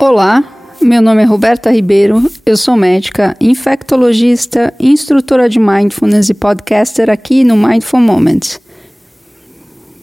Olá, meu nome é Roberta Ribeiro, eu sou médica, infectologista, instrutora de mindfulness e podcaster aqui no Mindful Moments.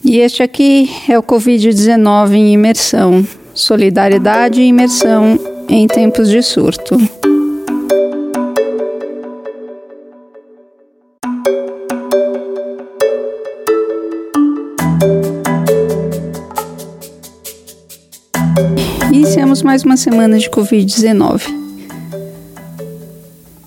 E este aqui é o Covid-19 em imersão, solidariedade e imersão em tempos de surto. Mais uma semana de Covid-19.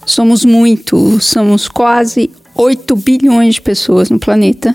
Somos muito, somos quase 8 bilhões de pessoas no planeta.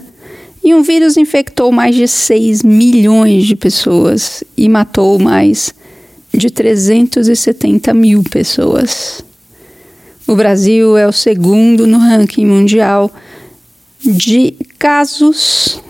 E um vírus infectou mais de 6 milhões de pessoas e matou mais de 370 mil pessoas. O Brasil é o segundo no ranking mundial de casos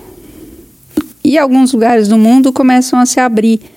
e alguns lugares do mundo começam a se abrir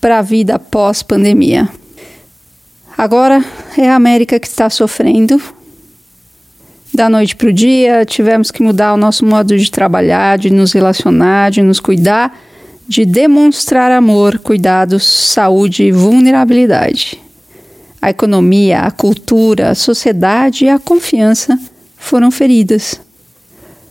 para a vida pós-pandemia. Agora é a América que está sofrendo. Da noite para o dia, tivemos que mudar o nosso modo de trabalhar, de nos relacionar, de nos cuidar, de demonstrar amor, cuidados, saúde e vulnerabilidade. A economia, a cultura, a sociedade e a confiança foram feridas.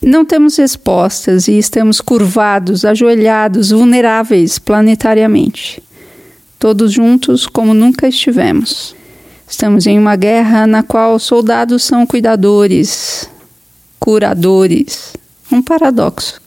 Não temos respostas e estamos curvados, ajoelhados, vulneráveis planetariamente. Todos juntos como nunca estivemos. Estamos em uma guerra na qual soldados são cuidadores, curadores. Um paradoxo.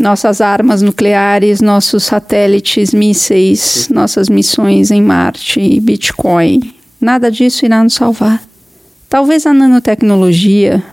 Nossas armas nucleares, nossos satélites, mísseis, nossas missões em Marte, Bitcoin, nada disso irá nos salvar. Talvez a nanotecnologia,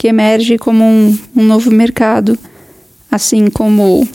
que emerge como um, um novo mercado, assim como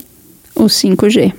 o 5G.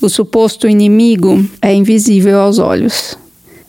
O suposto inimigo é invisível aos olhos.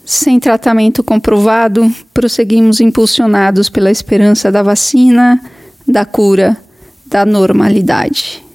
Sem tratamento comprovado, prosseguimos impulsionados pela esperança da vacina, da cura, da normalidade.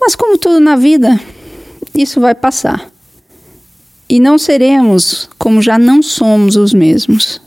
Mas, como tudo na vida, isso vai passar. E não seremos como já não somos os mesmos.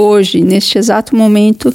Hoje, neste exato momento,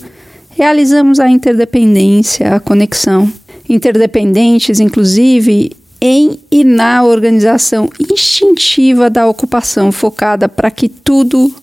realizamos a interdependência, a conexão. Interdependentes, inclusive, em e na organização instintiva da ocupação focada para que tudo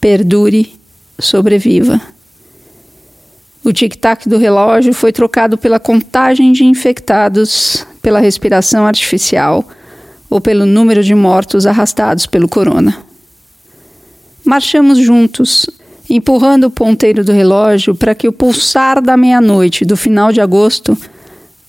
perdure, sobreviva. O tic-tac do relógio foi trocado pela contagem de infectados pela respiração artificial ou pelo número de mortos arrastados pelo corona. Marchamos juntos, empurrando o ponteiro do relógio para que o pulsar da meia-noite do final de agosto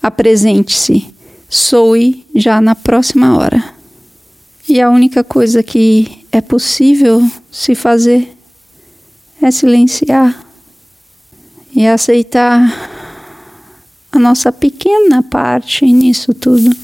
apresente-se, soe já na próxima hora. E a única coisa que é possível se fazer é silenciar e aceitar a nossa pequena parte nisso tudo.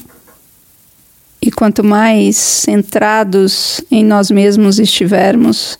E quanto mais centrados em nós mesmos estivermos,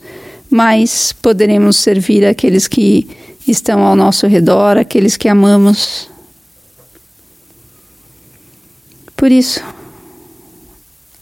mais poderemos servir aqueles que estão ao nosso redor, aqueles que amamos. Por isso,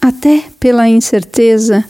até pela incerteza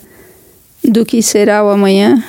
do que será o amanhã,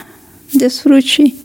desfrute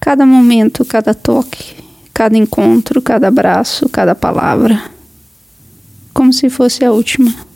cada momento, cada toque, cada encontro, cada abraço, cada palavra, como se fosse a última.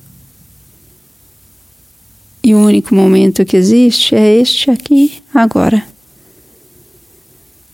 E o único momento que existe é este aqui, agora.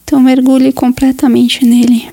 Então mergulhe completamente nele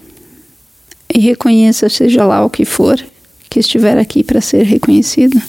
e reconheça, seja lá o que for que estiver aqui para ser reconhecido.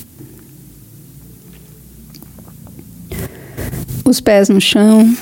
Os pés no chão.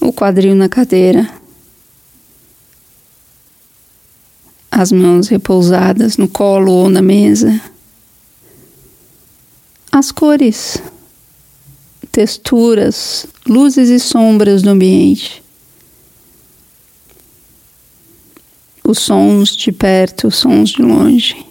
O quadril na cadeira. As mãos repousadas no colo ou na mesa. As cores, texturas, luzes e sombras do ambiente. Os sons de perto, os sons de longe.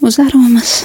Os aromas.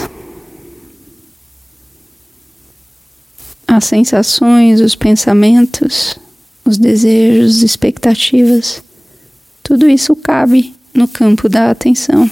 As sensações, os pensamentos, os desejos, expectativas. Tudo isso cabe no campo da atenção.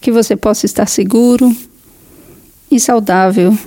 Que você possa estar seguro e saudável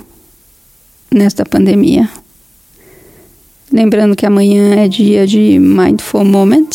nesta pandemia. Lembrando que amanhã é dia de Mindful Moment.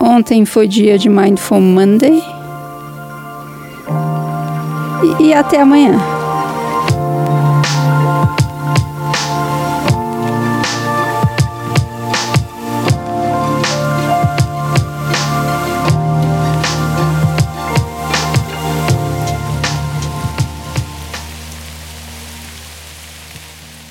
Ontem foi dia de Mindful Monday. E, e até amanhã.